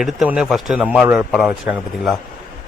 எடுத்த உடனே ஃபஸ்ட்டு நம்மளோட படம் வச்சுருக்காங்க பார்த்தீங்களா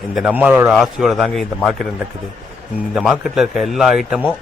இந்த நம்மளோட ஆசையோட தாங்க இந்த மார்க்கெட் நடக்குது. இந்த மார்க்கெட்டில் இருக்க எல்லா ஐட்டமும்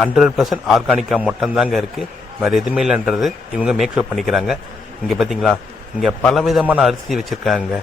ஹண்ட்ரட் பர்சன்ட் ஆர்கானிக்காக மட்டும்தாங்க இருக்குது வேறு எதுவுமே இல்லைன்றது இவங்க மேக்ஷூர் பண்ணிக்கிறாங்க. இங்கே பார்த்தீங்களா இங்கே பல விதமான அரிசி வச்சுருக்காங்க.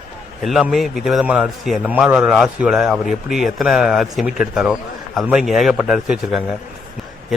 எல்லாமே விதவிதமான அரிசி நம்மளோட ஆசையோட அவர் எப்படி எத்தனை அரிசி மீட் எடுத்தாரோ அது மாதிரி இங்கே ஏகப்பட்ட அரிசி வச்சுருக்காங்க.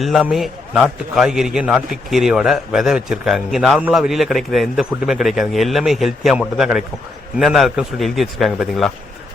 எல்லாமே நாட்டு காய்கறிகள் நாட்டு கீரையோட விதை வச்சிருக்காங்க. இங்கே நார்மலாக வெளியில் கிடைக்கிற எந்த ஃபுட்டுமே கிடைக்காதுங்க எல்லாமே ஹெல்த்தியாக மட்டும் தான் கிடைக்கும். என்னென்ன இருக்குன்னு சொல்லி எழுதி வச்சுருக்காங்க பார்த்தீங்களா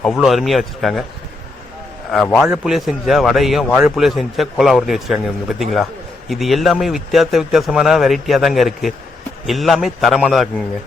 அவ்வளோ அருமையாக வச்சுருக்காங்க. வாழைப்புளியை செஞ்ச வடையும் வாழைப்புளியை செஞ்ச கோலா உருண்டி வச்சுருக்காங்க இவங்க பார்த்தீங்களா இது எல்லாமே வித்தியாச வித்தியாசமான வெரைட்டியாக தாங்க இருக்குது எல்லாமே தரமானதாக இருக்குங்க.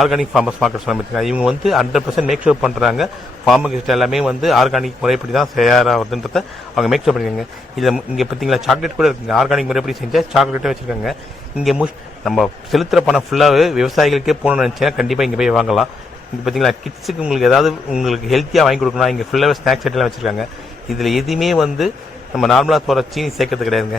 ஆர்கானிக் ஃபார்மர்ஸ் மார்க்கெட் சொல்ல பார்த்தீங்கன்னா இவங்க வந்து ஹண்ட்ரட் பர்சன்ட் மேக் ஷூர் பண்ணுறாங்க ஃபார்மர்கிட்ட எல்லாமே வந்து ஆர்கானிக் முறைப்படி தான் தயாராகுதுன்றத அவங்க மேக் ஷூர் பண்ணிருக்காங்க. இதில் இங்கே பார்த்தீங்களா சாக்லேட் கூட இருக்குங்க. ஆர்கானிக் முறைப்படி செஞ்சால் சாக்லேட்டே வச்சுருக்காங்க. இங்கே முஷ் நம்ம செலுத்துகிற பணம் ஃபுல்லாகவே விவசாயிகளுக்கே போகணும்னு நினச்சேன்னா கண்டிப்பாக இங்கே போய் வாங்கலாம். இங்கே பார்த்தீங்களா கிட்ஸுக்கு உங்களுக்கு ஏதாவது உங்களுக்கு ஹெல்த்தியாக வாங்கி கொடுக்கணும் இங்கே ஃபுல்லாகவே ஸ்நாக்ஸ் ஐட்டம்லாம் வச்சுருக்காங்க. இதில் எதுவுமே வந்து நம்ம நார்மலாக போகிற சீனி சேர்க்கறது கிடையாதுங்க.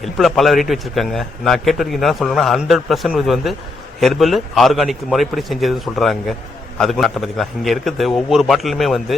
ஹெல்ப்பில் பல வெரைட்டி வச்சுருக்காங்க. நான் கேட்ட வரைக்கும் என்ன சொல்கிறேன்னா ஹண்ட்ரட் பர்சன்ட் இது வந்து ஹெர்பல் ஆர்கானிக் முறைப்படி செஞ்சதுன்னு சொல்கிறாங்க அதுக்கு நாட்டை பார்த்தீங்களா? இங்கே இருக்கிறது ஒவ்வொரு பாட்டிலுமே வந்து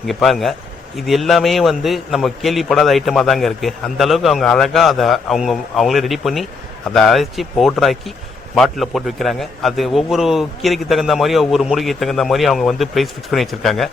இங்கே பாருங்கள் இது எல்லாமே வந்து நம்ம கேள்விப்படாத ஐட்டமாக தாங்க இருக்குது அந்த அளவுக்கு அவங்க அழகாக அதை அவங்க அவங்களே ரெடி பண்ணி அதை அரைச்சி பவுட்ராக்கி பாட்டிலில் போட்டு வைக்கிறாங்க. அது ஒவ்வொரு கீரைக்கு தகுந்த மாதிரி ஒவ்வொரு மூலிகைக்கு தகுந்த மாதிரி அவங்க வந்து ப்ரைஸ் ஃபிக்ஸ் பண்ணி வச்சுருக்காங்க.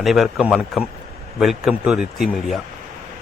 அனைவருக்கும் வணக்கம். வெல்கம் டு ரித்தி மீடியா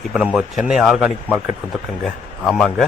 இப்போ நம்ம சென்னை ஆர்கானிக் மார்க்கெட் வந்திருக்கோங்க. ஆமாங்க.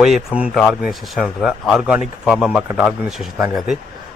ஓஎஃப்எம்ன்ற ஆர்கனைசேஷன்ற ஆர்கானிக் ஃபார்மர் மார்க்கெட் ஆர்கனைசேஷன் தாங்க அது.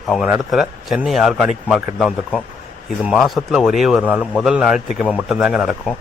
அவங்க நடத்துகிற சென்னை ஆர்கானிக் மார்க்கெட் தான் வந்திருக்கும். இது மாதத்தில் ஒரே ஒரு நாள் முதல் ஞாயிற்றுக்கிழமை மட்டும்தாங்க நடக்கும்.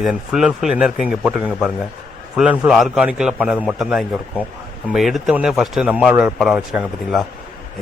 இதன் ஃபுல் அண்ட் ஃபுல் என்ன இருக்குது இங்கே போட்டிருக்காங்க பாருங்கள் ஃபுல் அண்ட் ஃபுல் ஆர்கானிக்கில் பண்ணது மட்டும்தான் இங்கே இருக்கும். நம்ம எடுத்த உடனே ஃபஸ்ட்டு நம்மளோட படம் வச்சுருக்காங்க பார்த்தீங்களா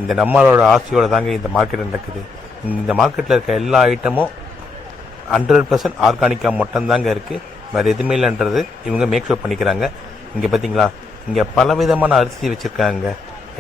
இந்த நம்மளோட ஆசையோட தாங்க இந்த மார்க்கெட் நடக்குது. இந்த மார்க்கெட்டில் இருக்க எல்லா ஐட்டமும் ஹண்ட்ரட் பர்சன்ட் ஆர்கானிக்காக மட்டும்தாங்க இருக்குது வேறு எதுவுமே இல்லைன்றது இவங்க மேக் ஷோர் பண்ணிக்கிறாங்க. இங்கே பார்த்தீங்களா இங்கே பலவிதமான அரிசி வச்சுருக்காங்க.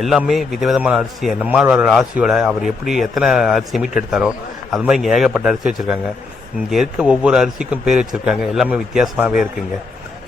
எல்லாமே விதவிதமான அரிசி. நம்மளோட ஆசியோட அவர் எப்படி எத்தனை அரிசி மீட் எடுத்தாரோ அது மாதிரி இங்கே ஏகப்பட்ட அரிசி வச்சுருக்காங்க. இங்கே இருக்க ஒவ்வொரு அரிசிக்கும் பேர் வச்சுருக்காங்க. எல்லாமே வித்தியாசமாகவே இருக்குங்க.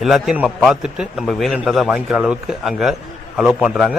எல்லாத்தையும் நம்ம பார்த்துட்டு நம்ம வேணுன்றதை வாங்கிக்கிற அளவுக்கு அங்கே அலோவ் பண்ணுறாங்க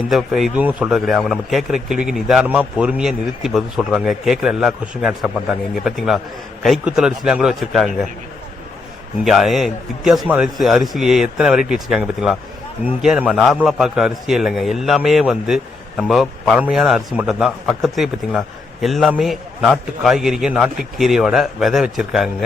எந்த இதுவும் சொல்கிறது கிடையாது. அவங்க நம்ம கேட்குற கேள்விக்கு நிதானமாக பொறுமையாக நிறுத்தி பதில் சொல்கிறாங்க கேட்குற எல்லா கொஸ்டினுக்கும் ஆன்சர் பண்ணுறாங்க இங்கே பார்த்தீங்களா கைக்குத்தல் அரிசிலாம் கூட வச்சுருக்காங்க. இங்கே வித்தியாசமாக அரிசி அரிசிலேயே எத்தனை வெரைட்டி வச்சுருக்காங்க பார்த்தீங்களா இங்கே நம்ம நார்மலாக பார்க்குற அரிசியே இல்லைங்க. எல்லாமே வந்து நம்ம பழமையான அரிசி மட்டும்தான். பக்கத்துலேயே பார்த்தீங்களா எல்லாமே நாட்டு காய்கறியும் நாட்டு கீரையோட விதை வச்சுருக்காங்க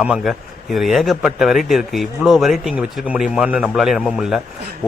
ஆமாங்க. இதில் ஏகப்பட்ட வெரைட்டி இருக்குது இவ்வளோ வெரைட்டி இங்கே வச்சுருக்க முடியுமான்னு நம்மளாலே நம்ப முடியல.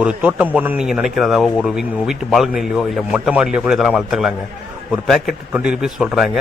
ஒரு தோட்டம் போடணும்னு நீங்கள் நினைக்கிறதாவோ ஒரு வீட்டு பால்கனிலையோ இல்லை மொட்டை மாடிலையோ கூட இதெல்லாம் வளர்த்துக்கலாங்க. ஒரு பேக்கெட் டுவெண்ட்டி ருபீஸ் சொல்கிறாங்க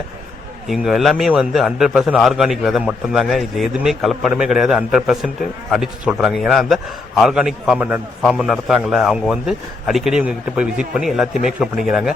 இவங்க எல்லாமே வந்து ஹண்ட்ரட் பர்சன்ட் ஆர்கானிக் விதை மட்டும்தாங்க. இது எதுவுமே கலப்படமே கிடையாது. ஹண்ட்ரட் பர்சன்ட் அடித்து சொல்கிறாங்க ஏன்னா அந்த ஆர்கானிக் ஃபார்ம் ஃபார்ம் நடத்துகிறாங்களே அவங்க வந்து அடிக்கடி இவங்ககிட்ட போய் விசிட் பண்ணி எல்லாத்தையும் மேக்அப் பண்ணிக்கிறாங்க.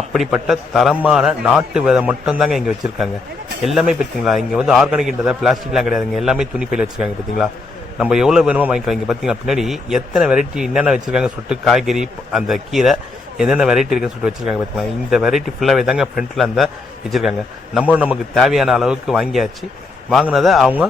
அப்படிப்பட்ட தரமான நாட்டு விதை மட்டும்தாங்க இங்கே வச்சுருக்காங்க. எல்லாமே பார்த்தீங்களா இங்கே வந்து ஆர்கானிக்ன்றதா பிளாஸ்டிக்லாம் கிடையாதுங்க. எல்லாமே துணிப்பையில் வச்சுருக்காங்க பார்த்தீங்களா நம்ம எவ்வளோ வேணுமோ வாங்கிக்கலாம். இங்கே பார்த்தீங்கன்னா பின்னாடி எத்தனை வெரைட்டி என்னென்ன வச்சுருக்காங்க? சொட்டு காய்கறி அந்த கீரை என்னென்ன வெரைட்டி இருக்குன்னு சொல்லிட்டு வச்சுருக்காங்க பார்த்தீங்களா இந்த வெரைட்டி ஃபுல்லாகவே தாங்க ஃப்ரண்ட்டில் அந்த வச்சுருக்காங்க. நம்மளும் நமக்கு தேவையான அளவுக்கு வாங்கியாச்சு. வாங்கினதை அவங்க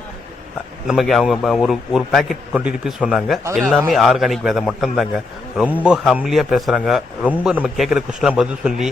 நமக்கு அவங்க ஒரு ஒரு பேக்கெட் டுவெண்ட்டி ருபீஸ் சொன்னாங்க. எல்லாமே ஆர்கானிக் விதை மட்டும்தாங்க. ரொம்ப ஹம்லியாக பேசுகிறாங்க ரொம்ப நம்ம கேட்குற கொஸ்டின்லாம் பதில் சொல்லி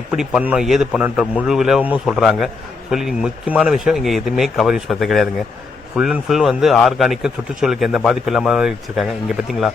எப்படி பண்ணணும் ஏது பண்ணணுன்ற முழு விளவமும் சொல்கிறாங்க சொல்லி முக்கியமான விஷயம் இங்கே எதுவுமே கவரேஜ் பற்றி கிடையாதுங்க. ஃபுல் அண்ட் ஃபுல் வந்து ஆர்கானிக்கும் சுற்றுச்சூழலுக்கு எந்த பாதிப்பு இல்லாமல் வச்சுருக்காங்க. இங்கே பார்த்தீங்களா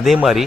அதே மாதிரி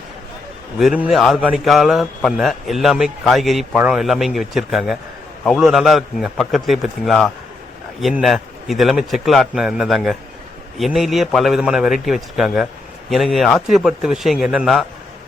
வெறுமனே ஆர்கானிக்கால் பண்ண எல்லாமே காய்கறி பழம் எல்லாமே இங்கே வச்சுருக்காங்க. அவ்வளோ நல்லா இருக்குங்க. பக்கத்துலேயே பார்த்தீங்களா எண்ணெய். இது எல்லாமே செக்கில் ஆட்டின எண்ணெய் தாங்க. எண்ணெயிலேயே பல விதமான வெரைட்டி வச்சுருக்காங்க. எனக்கு ஆச்சரியப்படுத்த விஷயம் இங்கே என்னென்னா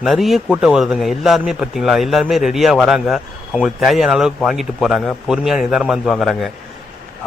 நிறைய கூட்டம் வருதுங்க. எல்லாருமே பார்த்தீங்களா எல்லாருமே ரெடியாக வராங்க. அவங்களுக்கு தேவையான அளவுக்கு வாங்கிட்டு போகிறாங்க பொறுமையாக நிதானமாக வந்து வாங்குறாங்க.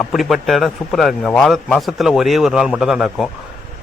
அப்படிப்பட்ட இடம் சூப்பராக இருக்குங்க. வார மாதத்தில் ஒரே ஒரு நாள் மட்டும் தான் நடக்கும்.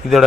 இதோட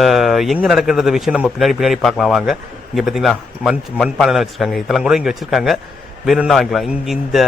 எங்கே நடக்கின்ற விஷயம் நம்ம பின்னாடி பின்னாடி பார்க்கலாம். வாங்க. இங்கே பார்த்தீங்களா மண் மண்பானைலாம் வச்சுருக்காங்க. இதெல்லாம் கூட இங்கே வச்சுருக்காங்க. வேணும்னா வாங்கிக்கலாம். இங்கே இந்த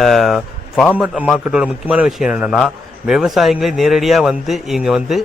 ஃபார்மர் மார்க்கெட்டோட முக்கியமான விஷயம் என்னென்னா விவசாயிகளே நேரடியாக வந்து இங்கே வந்து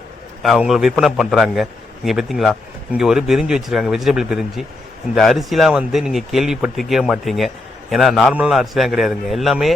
அவங்கள விற்பனை பண்ணுறாங்க இங்கே பார்த்தீங்களா இங்கே ஒரு பிரிஞ்சு வச்சுருக்காங்க வெஜிடபிள் பிரிஞ்சு. இந்த அரிசிலாம் வந்து நீங்கள் கேள்விப்பட்டிருக்கவே மாட்டீங்க. ஏன்னா நார்மலான அரிசிலாம் கிடையாதுங்க. எல்லாமே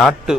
நாட்டு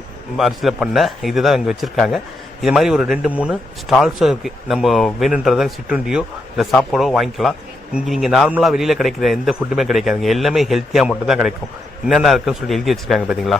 அரிசியில் பண்ண இதுதான் இங்கே வச்சுருக்காங்க. இது மாதிரி ஒரு ரெண்டு மூணு ஸ்டால்ஸும் இருக்குது நம்ம வேணுன்றதாங்க சிற்றுண்டியோ இல்லை சாப்பாடோ வாங்கிக்கலாம். இங்கே நீங்கள் நார்மலாக வெளியில் கிடைக்கிற எந்த ஃபுட்டுமே கிடைக்காதுங்க. எல்லாமே ஹெல்த்தியாக மட்டும் தான் கிடைக்கும். என்னென்ன இருக்குன்னு சொல்லி எழுதி வச்சுருக்காங்க பார்த்தீங்களா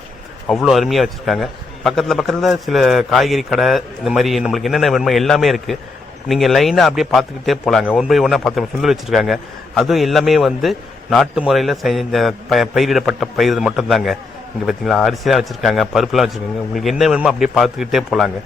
அவ்வளோ அருமையாக வச்சுருக்காங்க. பக்கத்தில் பக்கத்தில் சில காய்கறி கடை இந்த மாதிரி நம்மளுக்கு என்னென்ன வேணுமோ எல்லாமே இருக்குது நீங்கள் லைனாக அப்படியே பார்த்துக்கிட்டே போகலாங்க ஒன் பை ஒன்னாக பார்த்து சுண்டல் வச்சுருக்காங்க. அதுவும் எல்லாமே வந்து நாட்டு முறையில் செஞ்ச ப பயிரிடப்பட்ட பயிர் மட்டும்தாங்க. இங்கே பார்த்தீங்களா அரிசிலாம் வச்சுருக்காங்க பருப்புலாம் வச்சுருக்காங்க. உங்களுக்கு என்ன வேணுமோ அப்படியே பார்த்துக்கிட்டே போகலாங்க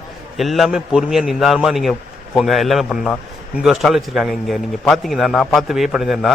எல்லாமே பொறுமையாக நிதானமாக நீங்கள் போங்க. எல்லாமே பண்ணலாம். இங்கே ஒரு ஸ்டால் வச்சுருக்காங்க. இங்கே நீங்கள் பார்த்தீங்கன்னா நான் பார்த்து வியப்படைஞ்சேன்னா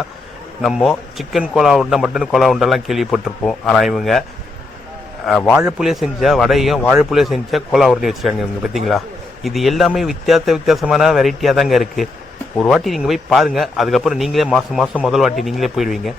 நம்ம சிக்கன் கோலா உண்டை மட்டன் கோலா உண்டெல்லாம் கேள்விப்பட்டிருப்போம். ஆனால் இவங்க அஹ், வாழைப்புளியை செஞ்ச வடையும் வாழைப்புளியை செஞ்ச கோலா உருண்டி வச்சுருக்காங்க இவங்க பார்த்தீங்களா இது எல்லாமே வித்தியாச வித்தியாசமான வெரைட்டியாக தாங்க இருக்குது ஒரு வாட்டி நீங்கள் போய் பாருங்கள் அதுக்கப்புறம் நீங்களே மாதம் மாதம் முதல் வாட்டி நீங்களே போயிடுவீங்க.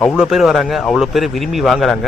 அவ்வளோ பேர் வராங்க அவ்வளோ பேர் விரும்பி வாங்குறாங்க.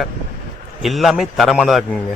எல்லாமே தரமானதாக இருக்குங்க.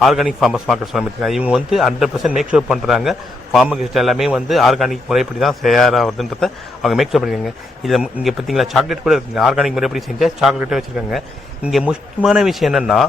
ஆர்கானிக் ஃபார்மர்ஸ் மார்க்கெட் சொன்ன இவங்க வந்து ஹண்ட்ரட் பர்சன்ட் மேக் ஷூர் பண்ணுறாங்க ஃபார்மர்கிட்ட எல்லாமே வந்து ஆர்கானிக் முறைப்படி தான் தயாராகுதுன்றத அவங்க மேக் ஷூர் பண்ணிருக்காங்க இதில் இங்கே பார்த்தீங்களா சாக்லேட் கூட இருக்குங்க. ஆர்கானிக் முறைப்படி செஞ்ச சாக்லேட்டே வச்சுருக்காங்க. இங்கே முக்கியமான விஷயம் என்னென்னா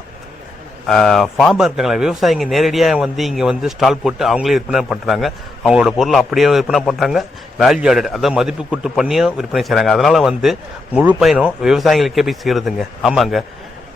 ஃபார்மர் இருக்காங்களா விவசாயிங்க நேரடியாக வந்து இங்கே வந்து ஸ்டால் போட்டு அவங்களே விற்பனை பண்ணுறாங்க அவங்களோட பொருளை அப்படியே விற்பனை பண்ணுறாங்க வேல்யூ ஆடட் அதாவது மதிப்பு கூட்டு பண்ணியும் விற்பனை செய்கிறாங்க அதனால் வந்து முழு பயனும் விவசாயிகளுக்கே போய் சேருதுங்க. ஆமாங்க.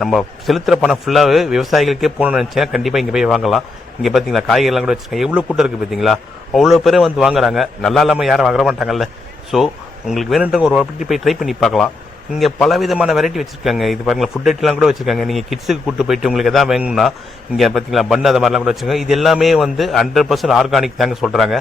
நம்ம செலுத்துகிற பணம் ஃபுல்லாகவே விவசாயிகளுக்கே போகணும்னு நினச்சேன்னா கண்டிப்பாக இங்கே போய் வாங்கலாம். இங்கே பார்த்தீங்களா காய்கறிலாம் கூட வச்சுருக்காங்க. எவ்வளோ கூட்டம் இருக்குது பார்த்தீங்களா அவ்வளோ பேர் வந்து வாங்குறாங்க. நல்லா இல்லாமல் யாரும் வாங்க மாட்டாங்கல்ல. ஸோ உங்களுக்கு வேணுன்ற ஒரு வாட்டி போய் ட்ரை பண்ணி பார்க்கலாம். இங்கே பல விதமான வெரைட்டி வச்சுருக்காங்க. இது பாருங்களா ஃபுட் ஐட்டம்லாம் கூட வச்சுருக்காங்க. நீங்கள் கிட்ஸுக்கு கூட்டு போயிட்டு உங்களுக்கு எதாவது வேணும்னா இங்கே பார்த்தீங்களா பன் அது மாதிரிலாம் கூட வச்சுருக்காங்க. இது எல்லாமே வந்து ஹண்ட்ரட் பர்சன்ட் ஆர்கானிக் தாங்க சொல்கிறாங்க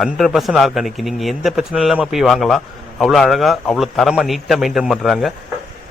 ஹண்ட்ரட் பர்சன்ட் ஆர்கானிக் நீங்கள் எந்த பிரச்சனை இல்லாமல் போய் வாங்கலாம். அவ்வளோ அழகாக அவ்வளோ தரமாக நீட்டாக மெயின்டைன் பண்ணுறாங்க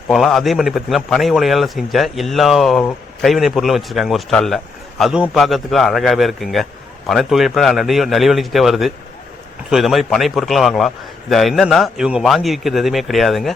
போகலாம் அதே மாதிரி பார்த்தீங்கன்னா பனை ஓலையால் செஞ்ச எல்லா கைவினைப் பொருளும் வச்சுருக்காங்க ஒரு ஸ்டாலில் அதுவும் பார்க்கறதுக்குலாம் அழகாகவே இருக்குங்க. பனைத்தொழில் தொழில்நுட்பம் நலி நலிவழிச்சிட்டே வருது. ஸோ இந்த மாதிரி பனை பொருட்கள்லாம் வாங்கலாம். இதை என்னென்னா இவங்க வாங்கி விற்கிறது எதுவுமே கிடையாதுங்க.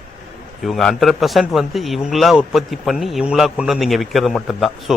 இவங்க ஹண்ட்ரட் பர்சன்ட் வந்து இவங்களா உற்பத்தி பண்ணி இவங்களா கொண்டு வந்து இங்கே விற்கிறது மட்டும்தான். ஸோ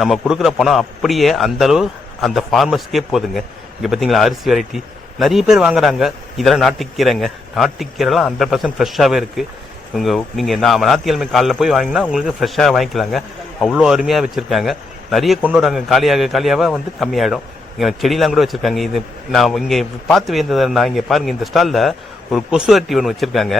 நம்ம கொடுக்குற பணம் அப்படியே அந்த அளவு அந்த ஃபார்மர்ஸ்க்கே போதுங்க. இங்கே பார்த்தீங்களா அரிசி வெரைட்டி நிறைய பேர் வாங்குறாங்க. இதெல்லாம் நாட்டுக்கீரைங்க. நாட்டுக்கீரைலாம் ஹண்ட்ரட் பர்சன்ட் ஃப்ரெஷ்ஷாகவே இருக்குது இவங்க நீங்கள் நான் ஞாயிற்றுக்கிழமை காலைல போய் வாங்கினா உங்களுக்கு ஃப்ரெஷ்ஷாக வாங்கிக்கலாங்க. அவ்வளோ அருமையாக வச்சுருக்காங்க. நிறைய கொண்டு வராங்க. காலியாக காலியாக வந்து கம்மியாயிடும். இங்கே செடியெலாம் கூட வச்சுருக்காங்க. இது நான் இங்கே பார்த்து வேந்ததுன்னா இங்கே பாருங்கள் இந்த ஸ்டாலில் ஒரு கொசு ஒன்று வச்சுருக்காங்க.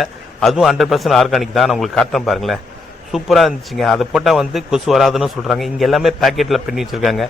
அதுவும் ஹண்ட்ரட் பர்சன்ட் ஆர்கானிக் தான். நான் உங்களுக்கு காட்டுறேன் பாருங்களேன். சூப்பராக இருந்துச்சுங்க. அதை போட்டால் வந்து கொசு வராதுன்னு சொல்கிறாங்க இங்கே எல்லாமே பேக்கெட்டில் பண்ணி வச்சுருக்காங்க.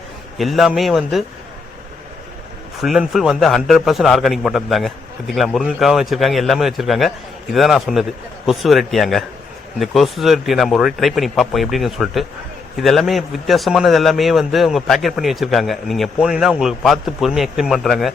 எல்லாமே வந்து ஃபுல் அண்ட் ஃபுல் வந்து ஹண்ட்ரட் பர்சன்ட் ஆர்கானிக் மட்டும் இருந்தாங்க பார்த்தீங்களா முருங்கைக்காவும் வச்சுருக்காங்க. எல்லாமே வச்சுருக்காங்க. இதுதான் நான் சொன்னது. கொசு வெரைட்டியாங்க. இந்த கொசு வெரைட்டி நம்ம ஒரு ட்ரை பண்ணி பார்ப்போம். எப்படின்னு சொல்லிட்டு. இது எல்லாமே வித்தியாசமானது எல்லாமே வந்து அவங்க பேக்கெட் பண்ணி வச்சுருக்காங்க. நீங்கள் போனீங்கன்னா உங்களுக்கு பார்த்து பொறுமையாக எக்ஸ்பிளைன் பண்ணுறாங்க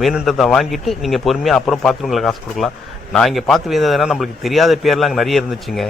வேணுன்றதை வாங்கிட்டு நீங்கள் பொறுமையாக அப்புறம் பார்த்து உங்களுக்கு காசு கொடுக்கலாம். நான் இங்கே பார்த்து வேந்ததுன்னா நம்மளுக்கு தெரியாத பேர்லாம் அங்கே நிறைய இருந்துச்சுங்க.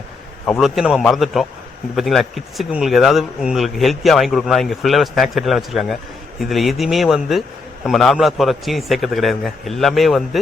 அவ்வளோத்தையும் நம்ம மறந்துட்டோம். இங்கே பார்த்தீங்களா கிட்ஸுக்கு உங்களுக்கு ஏதாவது உங்களுக்கு ஹெல்த்தியாக வாங்கி கொடுக்கணும் இங்கே ஃபுல்லாகவே ஸ்நாக்ஸ் ஐட்டம்லாம் வச்சுருக்காங்க. இதில் எதுவுமே வந்து நம்ம நார்மலாக போகிற சீனி சேர்க்கறது கிடையாதுங்க. எல்லாமே வந்து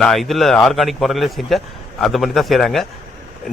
நான் இதில் ஆர்கானிக் முறையில் செஞ்சால் அதை பண்ணி தான் செய்கிறாங்க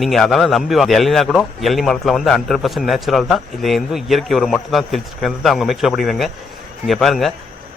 நீங்கள் அதெல்லாம் நம்பி வாங்க கூட இளநி மரத்தில் வந்து ஹண்ட்ரட் பர்சன்ட் நேச்சுரல் தான். இதில் எந்த இயற்கை ஒரு மட்டும் தான் தெளிச்சிருக்கிறது. அவங்க மேக்ஷூர் பண்ணிடுறாங்க இங்கே பாருங்கள்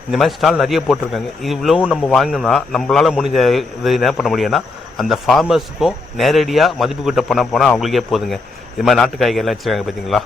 இந்த மாதிரி ஸ்டால் நிறைய போட்டிருக்காங்க. இவ்வளவும் நம்ம வாங்கினா நம்மளால் முடிஞ்ச இது என்ன பண்ண முடியும்னா அந்த ஃபார்மர்ஸுக்கும் நேரடியாக மதிப்பு கிட்ட பண்ண போனால் அவங்களுக்கே போதுங்க. இது மாதிரி நாட்டு காய்கறிலாம் வச்சுருக்காங்க பார்த்தீங்களா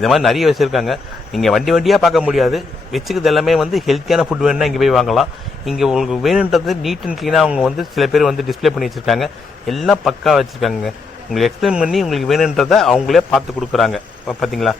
இந்த மாதிரி நிறைய வச்சுருக்காங்க. நீங்கள் வண்டி வண்டியாக பார்க்க முடியாது. வச்சுக்கிறது எல்லாமே வந்து ஹெல்த்தியான ஃபுட் வேணும்னா இங்கே போய் வாங்கலாம். இங்கே உங்களுக்கு வேணுன்றது நீட் அண்ட் க்ளீனாக அவங்க வந்து சில பேர் வந்து டிஸ்ப்ளே பண்ணி வச்சுருக்காங்க. எல்லாம் பக்கா வச்சுருக்காங்க உங்களுக்கு எக்ஸ்பிளைன் பண்ணி உங்களுக்கு வேணுன்றதை அவங்களே பார்த்து கொடுக்குறாங்க. பார்த்தீங்களா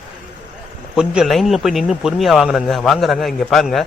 கொஞ்சம் லைனில் போய் நின்று பொறுமையாக வாங்குறாங்க. வாங்குறாங்க. இங்கே பாருங்கள்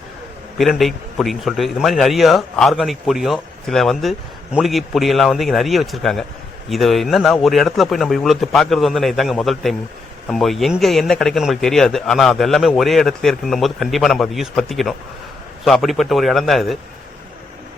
பிரண்டை பொடின்னு சொல்லிட்டு. இது மாதிரி நிறைய ஆர்கானிக் பொடியும் சில வந்து மூலிகை பொடியெல்லாம் வந்து இங்கே நிறைய வச்சுருக்காங்க. இது என்னன்னா ஒரு இடத்துல போய் நம்ம இவ்வளோத்து பார்க்குறது வந்து நான் இதாங்க முதல் டைம் நம்ம எங்கே என்ன கிடைக்குன்னு நம்மளுக்கு தெரியாது. ஆனால் அது எல்லாமே ஒரே இடத்துல இருக்குன்னும் போது கண்டிப்பாக நம்ம அதை யூஸ் பற்றிக்கணும் ஸோ அப்படிப்பட்ட ஒரு இடம் தான் இது.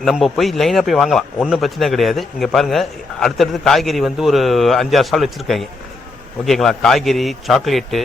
நம்ம போய் லைனாக போய் வாங்கலாம். ஒன்றும் பிரச்சனை கிடையாது. இங்கே பாருங்கள் அடுத்தடுத்து காய்கறி வந்து ஒரு அஞ்சாறு ஸ்டால் வச்சுருக்காங்க. ஓகேங்களா காய்கறி சாக்லேட்டு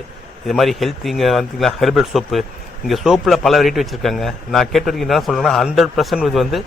இது மாதிரி ஹெல்த் இங்கே வந்துங்களா? ஹெர்பல் சோப்பு இங்கே சோப்பில் பல வெரைட்டி வச்சுருக்காங்க. நான் கேட்ட வரைக்கும் என்ன சொல்கிறேன்னா ஹண்ட்ரட் பர்சன்ட் இது வந்து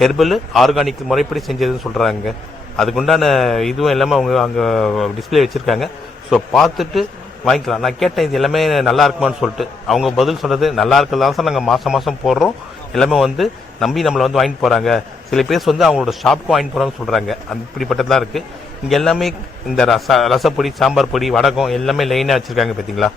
ஹெர்பல் ஆர்கானிக் முறைப்படி செஞ்சதுன்னு சொல்கிறாங்க அதுக்குண்டான இதுவும் எல்லாமே அவங்க அங்கே டிஸ்பிளே வச்சுருக்காங்க. ஸோ பார்த்துட்டு வாங்கிக்கலாம். நான் கேட்டேன் இது எல்லாமே நல்லா இருக்குமான்னு சொல்லிட்டு. அவங்க பதில் சொல்கிறது நல்லா இருக்கிறதால சார் நாங்கள் மாதம் மாதம் போடுறோம். எல்லாமே வந்து நம்பி நம்மளை வந்து வாங்கிட்டு போகிறாங்க சில பேர் வந்து அவங்களோட ஷாப்புக்கும் வாங்கிட்டு போகிறாங்கன்னு சொல்கிறாங்க அந்த இப்படிப்பட்டதெல்லாம் இருக்குது இங்கே எல்லாமே இந்த ரச ரசப்பொடி சாம்பார் பொடி வடகம் எல்லாமே லைனாக வச்சுருக்காங்க பார்த்தீங்களா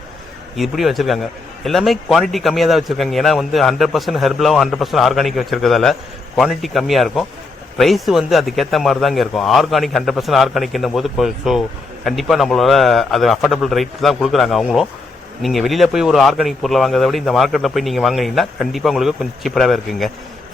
இப்படி வச்சுருக்காங்க. எல்லாமே குவான்டிட்டி கம்மியாக தான் வச்சுருக்காங்க. ஏன்னா வந்து ஹண்ட்ரட் பர்சன்ட் ஹெர்பலாகவும் ஹண்ட்ரட் பர்சன்ட் ஆர்கானிக் வச்சுருக்கிறதால குவான்டிட்டி கம்மியாக இருக்கும். ப்ரைஸ் வந்து அதுக்கேற்ற மாதிரி தாங்க இருக்கும். ஆர்கானிக் ஹண்ட்ரட் பர்சன்ட் ஆர்கானிக்ன்னும் போது ஸோ கண்டிப்பாக நம்மளோட அது அஃபோர்டபுள் ரேட் தான் கொடுக்குறாங்க அவங்களும். நீங்கள் வெளியில் போய் ஒரு ஆர்கானிக் பொருளை வாங்குறத விட இந்த மார்க்கெட்டில் போய் நீங்கள் வாங்குனீங்கன்னா கண்டிப்பாக உங்களுக்கு கொஞ்சம் சீப்பராகவே இருக்குங்க.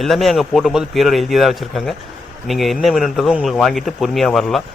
எல்லாமே அங்கே போடும்போது பேரோட எழுதி தான் வச்சுருக்காங்க. நீங்கள் என்ன வேணுன்றதும் உங்களுக்கு வாங்கிட்டு பொறுமையாக வரலாம்.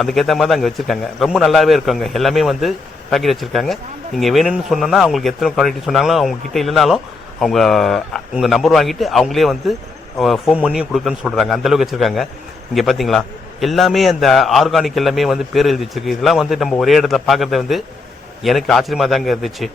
அதுக்கேற்ற மாதிரி தான் அங்கே வச்சுருக்காங்க. ரொம்ப நல்லாவே இருக்காங்க. எல்லாமே வந்து பேக்கெட் வச்சுருக்காங்க. நீங்கள் வேணும்னு சொன்னோன்னா அவங்களுக்கு எத்தனை குவாலிட்டி சொன்னாலும் அவங்ககிட்ட இல்லைனாலும் அவங்க உங்கள் நம்பர் வாங்கிட்டு அவங்களே வந்து ஃபோன் பண்ணியும் கொடுக்குறேன்னு சொல்கிறாங்க அந்தளவுக்கு வச்சுருக்காங்க. இங்கே பார்த்தீங்களா எல்லாமே அந்த ஆர்கானிக் எல்லாமே வந்து பேர் எழுதி வச்சிருக்கு இதெல்லாம் வந்து நம்ம ஒரே இடத்துல பார்க்குறது வந்து எனக்கு ஆச்சரியமாக தாங்க இருந்துச்சு.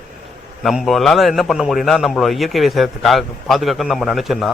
நம்மளால் என்ன பண்ண முடியும்னா நம்மளோட இயற்கை விவசாயத்தை கா பாதுகாக்கணும்னு நம்ம நினச்சோன்னா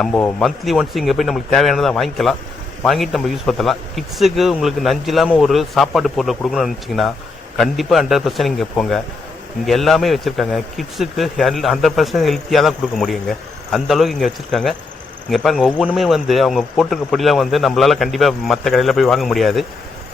நம்ம மந்த்லி ஒன்ஸ் இங்கே போய் நம்மளுக்கு தேவையானதை வாங்கிக்கலாம். வாங்கிட்டு நம்ம யூஸ் பண்ணலாம் கிட்ஸுக்கு உங்களுக்கு நஞ்சு இல்லாமல் ஒரு சாப்பாடு பொருளை கொடுக்கணும்னு நினச்சிங்கன்னா கண்டிப்பாக ஹண்ட்ரட் பர்சன்ட் இங்கே போங்க. இங்கே எல்லாமே வச்சுருக்காங்க. கிட்ஸுக்கு ஹண்ட்ரட் பர்சன்ட் ஹெல்த்தியாக தான் கொடுக்க முடியுங்க. அந்த அளவுக்கு இங்கே வச்சுருக்காங்க. இங்கே பாருங்க ஒவ்வொன்றுமே வந்து அவங்க போட்டிருக்க பொடியெலாம் வந்து நம்மளால் கண்டிப்பாக மற்ற கடையில் போய் வாங்க முடியாது.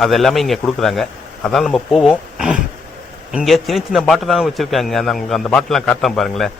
அது எல்லாமே இங்கே கொடுக்குறாங்க. அதனால் நம்ம போவோம். இங்கே சின்ன சின்ன பாட்டிலாம் வச்சுருக்காங்க. அந்த அவங்களுக்கு அந்த பாட்டிலாம் காட்டுறேன் பாருங்களேன்.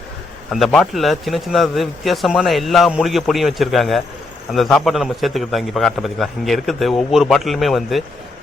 அந்த பாட்டிலில் சின்ன சின்ன வித்தியாசமான எல்லா மூலிகை பொடியும் வச்சுருக்காங்க. அந்த சாப்பாட்டை நம்ம சேர்த்துக்கிட்டாங்க இங்கே இப்போ காட்ட பார்த்திங்களா இங்கே இருக்கிறது ஒவ்வொரு பாட்டிலுமே வந்து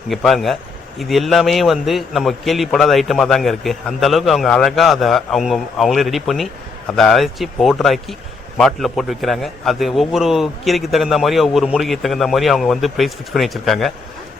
இங்கே பாருங்கள் இது எல்லாமே வந்து நம்ம கேள்விப்படாத ஐட்டமாக தாங்க இருக்குது அந்தளவுக்கு அவங்க அழகாக அதை அவங்க அவங்களே ரெடி பண்ணி அதை அரைச்சி பவுட்ராக்கி பாட்டிலில் போட்டு வைக்கிறாங்க. அது ஒவ்வொரு கீரைக்கு தகுந்த மாதிரி ஒவ்வொரு மூலிகைக்கு தகுந்த மாதிரி அவங்க வந்து ப்ரைஸ் ஃபிக்ஸ் பண்ணி வச்சுருக்காங்க.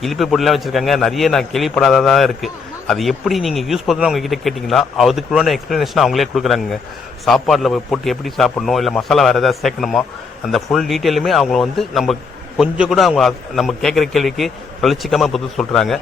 இனிப்பு பொடிலாம் வச்சுருக்காங்க. நிறைய நான் கேள்விப்படாததாக இருக்குது அது எப்படி நீங்கள் யூஸ் பண்ணணும் அவங்ககிட்ட கேட்டிங்கன்னா அதுக்குள்ளான எக்ஸ்ப்ளனேஷன் அவங்களே கொடுக்குறாங்க சாப்பாட்டில் போட்டு எப்படி சாப்பிட்ணும் இல்லை மசாலா வேறு ஏதாவது சேர்க்கணுமா அந்த ஃபுல் டீட்டெயிலுமே அவங்கள வந்து நம்ம கொஞ்சம் கூட அவங்க நம்ம கேட்குற கேள்விக்கு கழிச்சிக்காமல் பதில் சொல்கிறாங்க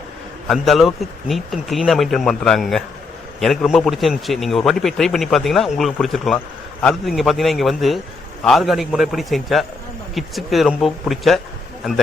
அந்த அளவுக்கு நீட் அண்ட் க்ளீனாக மெயின்டைன் பண்ணுறாங்க எனக்கு ரொம்ப பிடிச்சிருந்துச்சு. நீங்கள் ஒரு வாட்டி போய் ட்ரை பண்ணி பார்த்தீங்கன்னா உங்களுக்கு பிடிச்சிருக்கலாம். அடுத்து இங்கே பார்த்தீங்கன்னா இங்கே வந்து ஆர்கானிக் முறைப்படி செஞ்ச கிட்ஸுக்கு ரொம்ப பிடிச்ச அந்த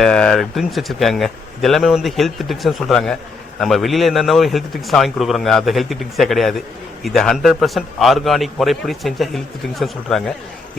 ட்ரிங்க்ஸ் வச்சுருக்காங்க. இது எல்லாமே வந்து ஹெல்த் ட்ரிங்க்ஸ்னு சொல்கிறாங்க நம்ம வெளியில் என்னென்ன ஹெல்த் ட்ரிங்க்ஸ் வாங்கி கொடுக்குறோங்க. அது ஹெல்த் ட்ரிங்க்ஸே கிடையாது. இது ஹண்ட்ரட் பர்சன்ட் ஆர்கானிக் முறைப்படி செஞ்ச ஹெல்த் ட்ரிங்க்ஸ்னு சொல்கிறாங்க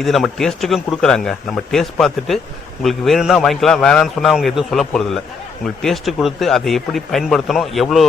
இது நம்ம டேஸ்ட்டுக்கும் கொடுக்குறாங்க. நம்ம டேஸ்ட் பார்த்துட்டு உங்களுக்கு வேணும்னா வாங்கிக்கலாம். வேணாம்னு சொன்னால் அவங்க எதுவும் சொல்ல போகிறதில்ல உங்களுக்கு டேஸ்ட்டு கொடுத்து அதை எப்படி பயன்படுத்தணும் எவ்வளோ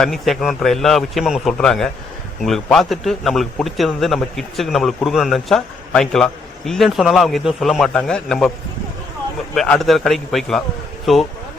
தண்ணி சேர்க்கணுன்ற எல்லா விஷயமும் அவங்க சொல்கிறாங்க உங்களுக்கு பார்த்துட்டு நம்மளுக்கு பிடிச்சிருந்து நம்ம கிட்ஸுக்கு நம்மளுக்கு கொடுக்கணும்னு நினச்சா வாங்கிக்கலாம். இல்லைன்னு சொன்னாலும் அவங்க எதுவும் சொல்ல மாட்டாங்க. நம்ம அடுத்த கடைக்கு போய்க்கலாம். ஸோ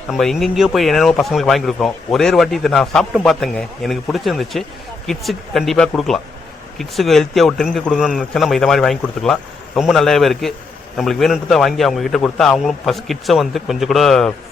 நம்ம எங்கெங்கேயோ போய் என்னென்னவோ பசங்களுக்கு வாங்கி கொடுக்குறோம். ஒரே ஒரு வாட்டி இதை நான் சாப்பிட்டும் பார்த்தேங்க. எனக்கு பிடிச்சிருந்துச்சு. கிட்ஸுக்கு கண்டிப்பாக கொடுக்கலாம். கிட்ஸுக்கு ஹெல்த்தியாக ஒரு ட்ரிங்க் கொடுக்கணும்னு நினச்சா நம்ம இதை மாதிரி வாங்கி கொடுத்துக்கலாம். ரொம்ப நல்லாவே இருக்குது நம்மளுக்கு வேணுன்றத வாங்கி அவங்க கிட்ட கொடுத்தா அவங்களும் ஃபஸ்ட் கிட்ஸை வந்து கொஞ்சம் கூட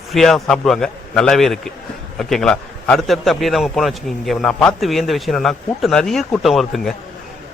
ஃப்ரீயாக சாப்பிடுவாங்க. நல்லாவே இருக்குது ஓகேங்களா அடுத்தடுத்து அப்படியே நம்ம போனோம் வச்சுக்கோங்க. இங்கே நான் பார்த்து வியந்த விஷயம் என்னென்னா கூட்டம் நிறைய கூட்டம் வருதுங்க.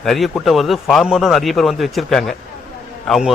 நிறைய கூட்டம் வருது. ஃபார்மரும் நிறைய பேர் வந்து வச்சுருக்காங்க. அவங்க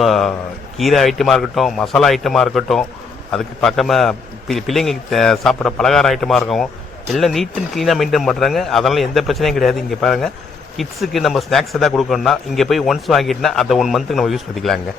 கீரை ஐட்டமாக இருக்கட்டும் மசாலா ஐட்டமாக இருக்கட்டும் அதுக்கு பக்கமாக பி பிள்ளைங்களுக்கு சாப்பிட்ற பலகார ஐட்டமாக இருக்கவும் எல்லாம் நீட் அண்ட் க்ளீனாக மெயின்டைன் பண்ணுறாங்க அதனால் எந்த பிரச்சனையும் கிடையாது. இங்கே பாருங்கள் கிட்ஸுக்கு நம்ம ஸ்நாக்ஸ் எதாவது கொடுக்கணும்னா இங்கே போய் ஒன்ஸ் வாங்கிட்டுனா அதை ஒன் மந்த்துக்கு நம்ம யூஸ் பண்ணிக்கலாங்க.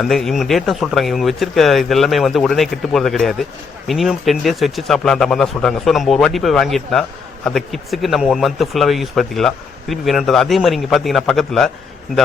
அந்த இவங்க டேட்டும் சொல்கிறாங்க இவங்க வச்சிருக்க இது எல்லாமே வந்து உடனே கெட்டு போகிறது கிடையாது. மினிமம் டென் டேஸ் வச்சு சாப்பிட்லான்ற மாதிரி தான் சொல்கிறாங்க ஸோ நம்ம ஒரு வாட்டி போய் வாங்கிட்டுனா அந்த கிட்ஸுக்கு நம்ம ஒன் மந்த்து ஃபுல்லாகவே யூஸ் பண்ணிக்கலாம். திருப்பி வேணுன்றது. அதே மாதிரி இங்கே பார்த்தீங்கன்னா பக்கத்தில் இந்த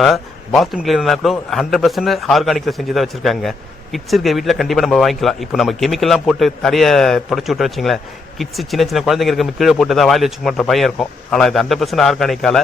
பாத்ரூம் கிளீனா கூட ஹண்ட்ரட் பர்சன்ட் ஆர்கானிக்கில் செஞ்சு தான் வச்சுருக்காங்க. கிட்ஸ் இருக்க வீட்டில் கண்டிப்பாக நம்ம வாங்கிக்கலாம். இப்போ நம்ம கெமிக்கல்லாம் போட்டு தரையை தொடச்சி விட்டு வச்சிங்களேன். கிட்ஸ் சின்ன சின்ன குழந்தைங்க இருக்க கீழே போட்டு தான் வாயில் வச்சுக்கோன்ற மாட்ட பயம் இருக்கும். ஆனால் இது ஹண்ட்ரட் பர்சன்ட் ஆர்கானிக்கால்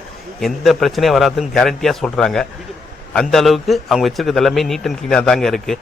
எந்த பிரச்சனையும் வராதுன்னு கேரண்டியாக சொல்கிறாங்க அந்த அளவுக்கு அவங்க வச்சுருக்கிறது எல்லாமே நீட் அண்ட் க்ளீனாக தாங்க இருக்குது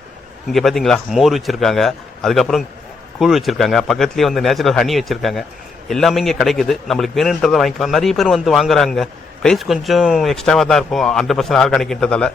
இங்கே பார்த்தீங்களா மோர் வச்சுருக்காங்க. அதுக்கப்புறம் கூழ் வச்சுருக்காங்க. பக்கத்துலேயே வந்து நேச்சுரல் ஹனி வச்சுருக்காங்க. எல்லாமே இங்கே கிடைக்குது. நம்மளுக்கு வேணுன்றதை வாங்கிக்கலாம். நிறைய பேர் வந்து வாங்குறாங்க. ப்ரைஸ் கொஞ்சம் எக்ஸ்ட்ராவாக தான் இருக்கும். ஹண்ட்ரட் பர்சன்ட் ஆர்கானிக்ன்றதால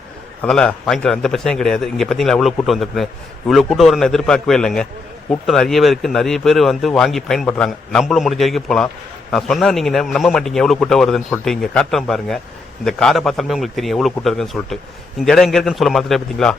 அதனால் வாங்கிக்கலாம். எந்த பிரச்சனையும் கிடையாது. இங்கே பார்த்தீங்களா இவ்வளோ கூட்டம் வந்துருக்குன்னு. இவ்வளோ கூட்டம் வரும்னு எதிர்பார்க்கவே இல்லைங்க. கூட்டம் நிறையவே இருக்குது நிறைய பேர் வந்து வாங்கி பயன்படுறாங்க நம்மளும் முடிஞ்ச வரைக்கும் போகலாம் நான் சொன்னால் நீங்கள் நம்ப மாட்டீங்க. எவ்வளோ கூட்டம் வருதுன்னு சொல்லிட்டு இங்கே காட்டுறேன் பாருங்கள் இந்த காரை பார்த்தாலுமே உங்களுக்கு தெரியும் எவ்வளோ கூட்டம் இருக்குன்னு சொல்லிட்டு. இந்த இடம் எங்கே இருக்குன்னு சொல்ல மாத்திரம் பார்த்தீங்களா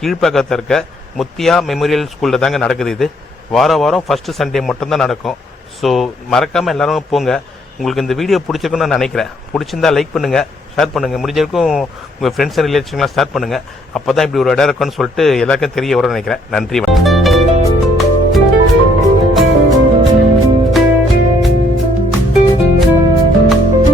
கீழ்ப்பாக்கத்தில் இருக்க முத்தியா மெமோரியல் ஸ்கூலில் தாங்க நடக்குது இது. வாரம் வாரம் ஃபஸ்ட்டு சண்டே மட்டும்தான் நடக்கும். ஸோ மறக்காமல் எல்லாரும் போங்க. உங்களுக்கு இந்த வீடியோ பிடிச்சிருக்குன்னு நான் நினைக்கிறேன். பிடிச்சிருந்தா லைக் பண்ணுங்கள் ஷேர் பண்ணுங்கள் முடிஞ்ச வரைக்கும் உங்கள் ஃப்ரெண்ட்ஸ் அண்ட் ரிலேஷன்லாம் ஷேர் பண்ணுங்கள் அப்போ தான் இப்படி ஒரு இடம் இருக்குன்னு சொல்லிட்டு எல்லாருக்கும் தெரிய வரும்னு நினைக்கிறேன். நன்றி வணக்கம்.